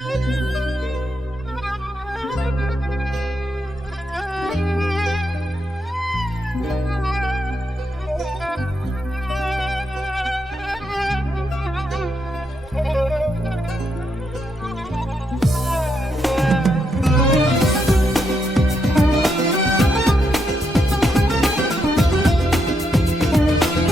Thank you.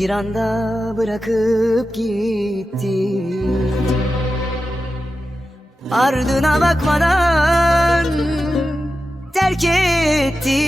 Bir anda bırakıp gitti. Ardına bakmadan terk etti.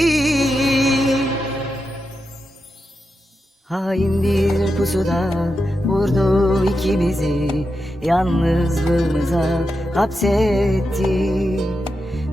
Hain bir pusuda vurdu ikimizi Yalnızlığımıza hapsetti.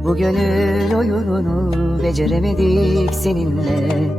Bu gönül oyununu beceremedik seninle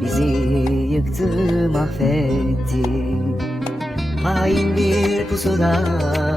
Bizi yıktı mahvetti. Hain bir pusuda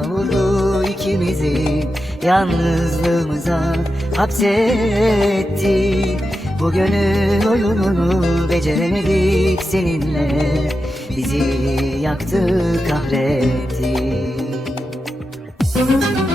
vurdu ikimizi. Yalnızlığımıza hapsetti. Bu gönül oyununu beceremedik seninle. Bizi yaktı kahretti. Ağlamak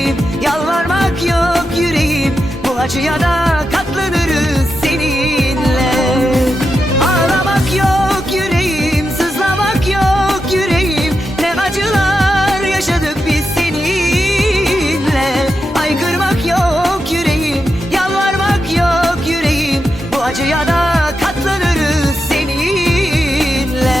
acıya da katlanırız seninle.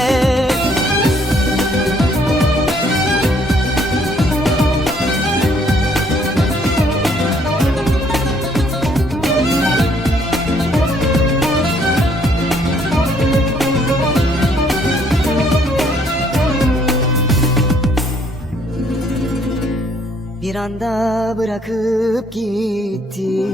Bir anda bırakıp gitti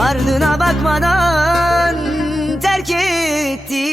Ardına bakmadan terk etti.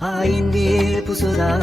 Hain bir pusuda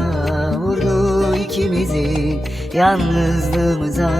vurdu ikimizi. Yalnızlığımıza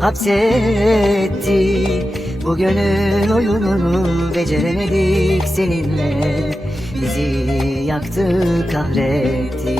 hapsetti. Bu gönül oyununu beceremedik seninle. Bizi yaktı kahretti.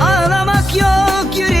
Ağlamak yok yüreğim,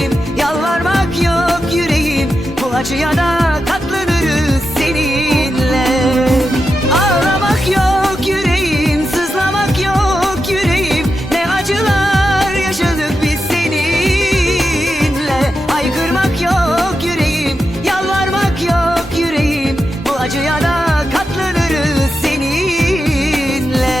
katlanırız seninle.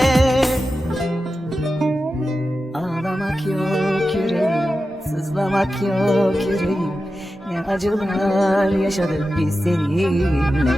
Ağlamak yok yüreğim, sızlamak yok yüreğim. Ne acılar yaşadık biz seninle.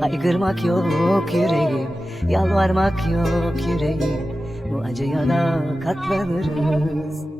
Haykırmak yok yüreğim, yalvarmak yok yüreğim. Bu acıya da katlanırız